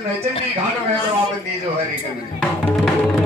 चंडी घाट में और वापस दी हरी कभी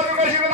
Obrigado,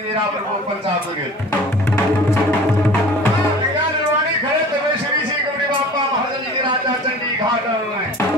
नहीं दे रहा प्रभु पंचायत खड़े श्री गुरुदेव बापा महाराज जी के राजा चंडी घाट में।